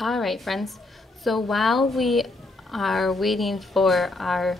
All right, friends. So while we are waiting for our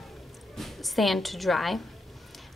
sand to dry,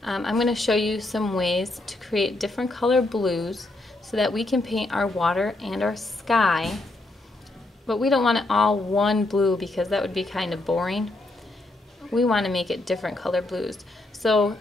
um, I'm going to show you some ways to create different color blues so that we can paint our water and our sky. But we don't want it all one blue because that would be kind of boring. We want to make it different color blues. So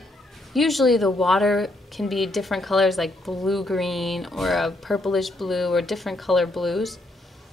usually the water can be different colors like blue-green or a purplish blue or different color blues.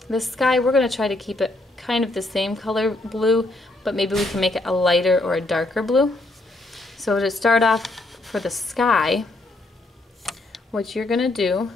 The sky, we're going to try to keep it kind of the same color blue, but maybe we can make it a lighter or a darker blue. So to start off for the sky, what you're going to do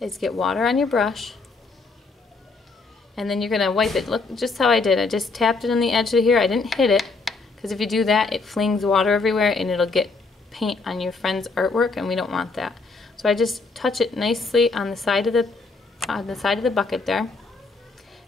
is get water on your brush, and then you're going to wipe it. Look just how I did. I just tapped it on the edge of here. I didn't hit it, because if you do that, it flings water everywhere, and it'll get paint on your friend's artwork, and we don't want that. So I just touch it nicely on the side of the on the side of the bucket there.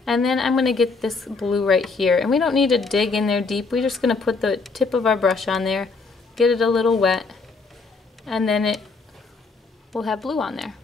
And then I'm going to get this blue right here. And we don't need to dig in there deep. We're just going to put the tip of our brush on there, get it a little wet, and then it will have blue on there.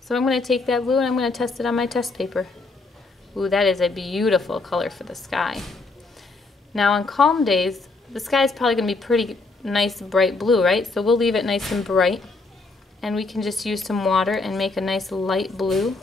So I'm going to take that blue and I'm going to test it on my test paper. Ooh, that is a beautiful color for the sky. Now on calm days, the sky is probably going to be pretty nice bright blue, right? So we'll leave it nice and bright and we can just use some water and make a nice light blue.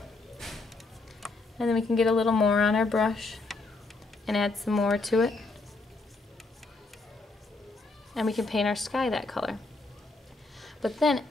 And then we can get a little more on our brush and add some more to it. And we can paint our sky that color. But then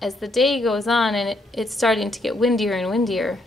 as the day goes on and it, it's starting to get windier and windier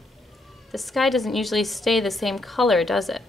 the sky doesn't usually stay the same color does it?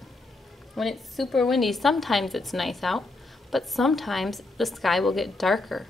When it's super windy sometimes it's nice out but sometimes the sky will get darker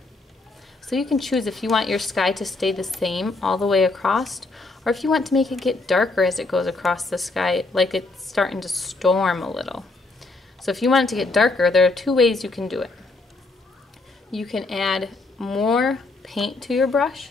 so you can choose if you want your sky to stay the same all the way across, or if you want to make it get darker as it goes across the sky, like it's starting to storm a little. So if you want it to get darker, there are two ways you can do it. You can add more paint to your brush,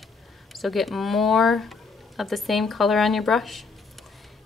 so get more of the same color on your brush,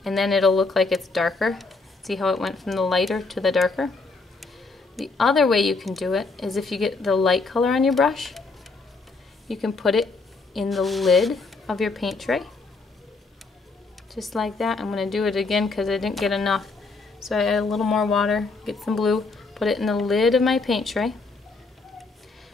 and then it'll look like it's darker. See how it went from the lighter to the darker? The other way you can do it is if you get the light color on your brush, you can put it in the lid of your paint tray. Just like that. I'm going to do it again because I didn't get enough. So I add a little more water, get some blue, put it in the lid of my paint tray.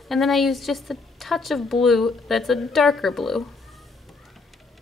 And then I use just a touch of blue that's a darker blue.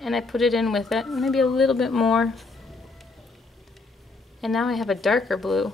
And I put it in with it, maybe a little bit more. And now I have a darker blue.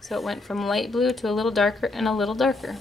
So it went from light blue to a little darker and a little darker.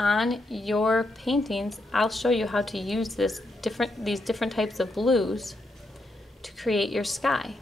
On your paintings, I'll show you how to use this different these different types of blues to create your sky.